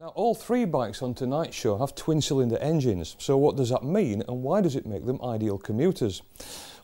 Now all three bikes on tonight's show have twin cylinder engines, so what does that mean and why does it make them ideal commuters?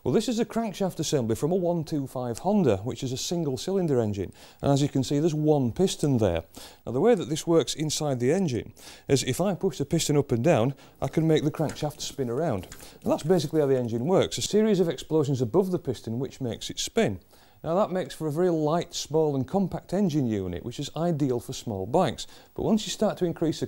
Well this is a crankshaft assembly from a 125 Honda which is a single cylinder engine and as you can see there's one piston there. Now the way that this works inside the engine is if I push the piston up and down I can make the crankshaft spin around and that's basically how the engine works, a series of explosions above the piston which makes it spin. Now that makes for a very light, small and compact engine unit which is ideal for small bikes. But once you start to increase the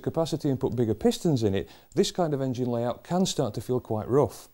capacity and put bigger pistons in it, this kind of engine layout can start to feel quite rough.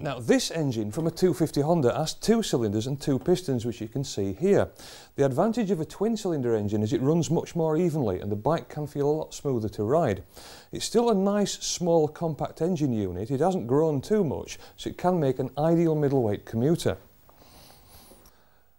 Now this engine from a 250 Honda has two cylinders and two pistons which you can see here. The advantage of a twin cylinder engine is it runs much more evenly and the bike can feel a lot smoother to ride. It's still a nice small compact engine unit, it hasn't grown too much so it can make an ideal middleweight commuter.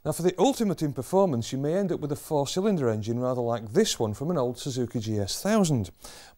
Now for the ultimate in performance you may end up with a four-cylinder engine rather like this one from an old Suzuki GS1000.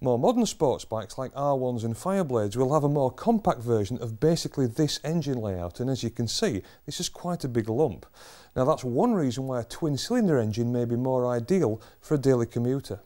More modern sports bikes like R1s and Fireblades will have a more compact version of basically this engine layout and as you can see this is quite a big lump. Now that's one reason why a twin cylinder engine may be more ideal for a daily commuter.